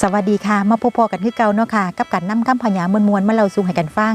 สวัสดีค่ะ มาพบพอกันคือเก่าเนาะค่ะ กับการนำคำพญามวลๆมาเล่าสู่ให้กันฟัง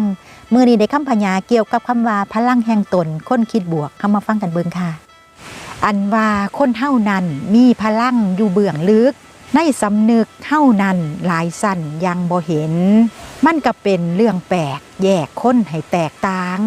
มือนี้ได้คำพญาเกี่ยวกับคำว่าพลังแห่งตนคนคิดบวกเข้ามาฟังกันเบิ่งค่ะ อันว่าคนเท่านั้นมีพลังอยู่เบื้องลึก ในสำนึกเท่านั้นหลายสั่นยังบ่เห็น มันก็เป็นเรื่องแปลกแยกคนให้แตกต่าง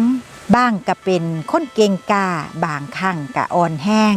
บ้างก็เป็นคนเก่งกาบางครั้งก็อ่อนแห้ง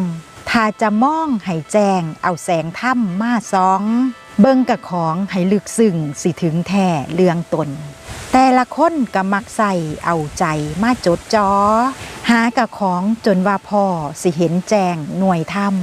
ถ้าจะมองให้แจ้งเอาแสงถ้ำมาซอง เบิ่งกับของให้ลึกซึ้งสิถึงแท้เรื่องตน แต่ละคนก็มักใส่เอาใจมาจดจอหากับของจนว่าพ่อสิเห็นแจงหน่วยธรรม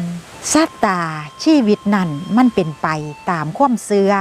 สัตตาชีวิตนั่นมันเป็นไปตามความเสือ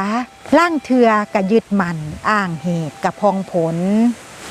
ล่างเทือกะยึดมันอ้างเหตุกับพองผล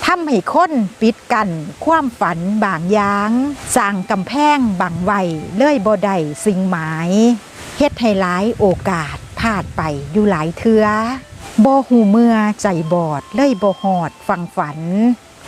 ทำให้คนปิดกัน ความฝันบางอย่างสร้างกำแพงบางไวเลื่อยบ่ได้สิ่งหมายเฮ็ดให้หลายโอกาส พลาดไปอยู่หลายเทือบ่หูเมื่อใจบอดเลยบ่หอดฟังฝัน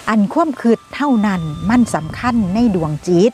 อันความคืดเท่านั้นมันสำคัญในดวงจิต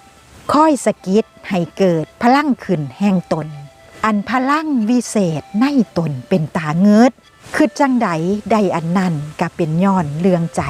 ค่อยสะกิดให้เกิดพลังขึ้นแห่งตน อันพลังวิเศษในตนเป็นตาเงิดคือจังใดใดอันนั้นก็เป็นย้อนเลืองใจ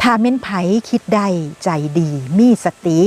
ถ้าเม้นไผคิดได้ใจดีมีสติ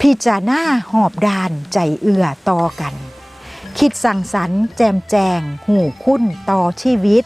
พิจารณาหอบดานใจเอื้อต่อกัน คิดสั่งสรรค์แจมแจง หูคุ้นต่อชีวิต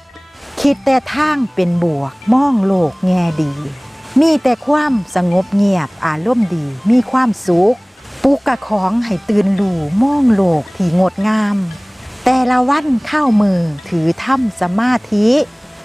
คิดแต่ทางเป็นบวกมองโลกแง่ดี มีแต่ความสงบเงียบอารมณ์ดี มีความสุขปุกกะของให้ตื่นรู้มองโลกที่งดงาม แต่ละวันเข้ามือถือถ้ำสมาธิ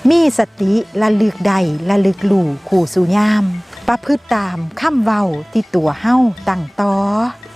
มีสติระลึกใดระลึกลู่ขู่สุยาม ประพฤติตามคำเว้าที่ตัวเฮ้าตั้งต่อ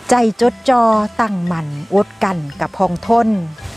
ใจจดจอตั้งมันอดกันกับพองทน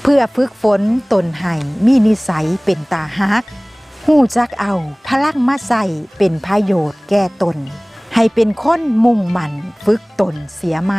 เพื่อฝึกฝนตนให้มีนิสัยเป็นตาฮักหู้จักเอาพลังมาใส่เป็นประโยชน์แก่ตน ให้เป็นคนมุ่งมันฝึกตนเสียไหม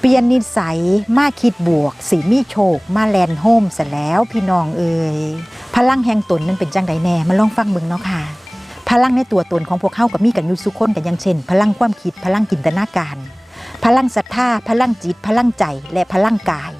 เปลี่ยนนิสัยมาคิดบวก สีมีโชค มาแลนโฮมซะแล้วพี่น้องเอ่ยพลังแห่งตนนั้นเป็นจังไดแน่มาลองฟังเบิ่งเนาะค่ะพลังในตัวตนของพวกเขากับมีกันยู่สุคนกันย่างเช่น พลังความคิดพลังจินตนาการ พลังศรัทธาพลังจิต พลังใจและพลังกาย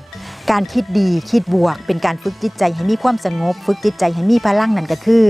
การคิดดีคิดบวก เป็นการฝึกจิตใจให้มีความสงบ ฝึกจิตใจให้มีพลังนั่นก็คือ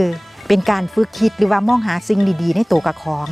เป็นการฝึกคิดหรือว่ามองหาสิ่งดีๆ ในตัวกับของ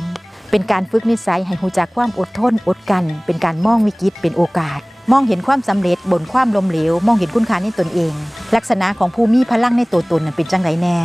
เป็นการฝึกนิสัยให้หูจักความอดทนอดกัน เป็นการมองวิกฤตเป็นโอกาส มองเห็นความสำเร็จบนความล้มเหลว มองเห็นคุณค่าในตนเอง ลักษณะของผู้มีพลังในตัวตนนั้นเป็นจังไรแน่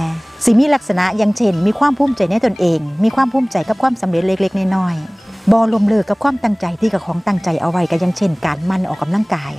สิมีลักษณะอย่างเช่น มีความภูมิใจในตนเอง มีความภูมิใจกับความสำเร็จเล็กๆน้อยๆ บอลมเลิกกับความตั้งใจที่กับของตั้งใจเอาไว้ก็ย่างเช่น การมั่นออกกำลังกาย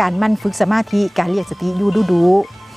การมั่นฝึกสมาธิการเรียกสติอยู่ดูดู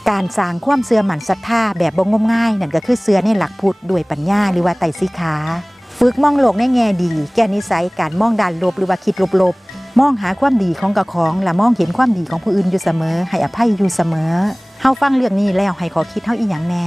การสร้างความเสื่อหมั่นศรัทธาแบบบ่งมง่าย นั่นก็คือเสื่อในหลักพุทธด้วยปัญญาหรือว่าไตสิกขาฝึกมองโลกในแง่ดี แก้นิสัยการมองด้านลบหรือว่าคิดลบๆมองหาความดีของกระของและมองเห็นความดีของผู้อื่นอยู่เสมอ ให้อภัยอยู่เสมอเฮาฟังเรื่องนี้แล้วให้ขอคิดเฮาอีหยังแน่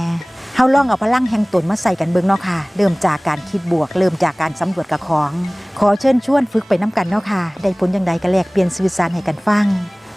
เฮาลองเอาพลังแห่งตนมาใส่กันเบิ่งนาะค่ะ เริ่มจากการคิดบวก เริ่มจากการสำรวจกระของ ขอเชิญชวนฝึกไปน้ำกันเนาะค่ะ ได้ผลยังใดก็แลกเปลี่ยนสื่อสารให้กันฟัง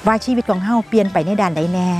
ว่าชีวิตของเฮาเปลี่ยนไปในด้านใดแน่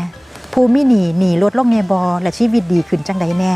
ผู้มีหนีหนีลดลงแน่บอและชีวิตดีขึ้นจังใดแน่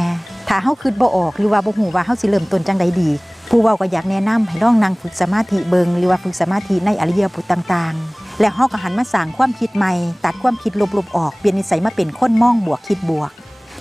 ถ้าเฮาคิดบ่ออกหรือว่าบ่ฮู้ว่าเฮาสิเริ่มต้นจังใดดี ผู้เว้าก็อยากแนะนำให้ลองนั่งฝึกสมาธิเบิงหรือว่าฝึกสมาธิในอริยบทต่างๆ แล้วเฮาก็หันมาสร้างความคิดใหม่ ตัดความคิดลบๆออกเปลี่ยนนิสัยมาเป็นคนมองบวกคิดบวก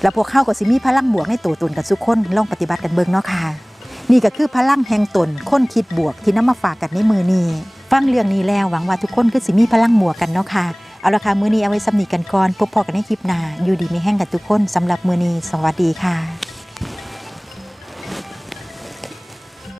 แล้วพวกเข้าก็สิมีพลังบวกในตัวตนกับทุกคนลองปฏิบัติกันเบิงเนาะค่ะ นี่ก็คือพลังแห่งตนค้นคิดบวกที่นำมาฝากกันในมือนี้ฟังเรื่องนี้แล้วหวังว่าทุกคนคือสิมีพลังบวกกันเนาะค่ะเอาละค่ะมือนี้เอาไว้สำนีกันก่อนพบพอกันในคลิปหน้าอยู่ดีมีแห้งกันทุกคนสำหรับมือนี้สวัสดีค่ะ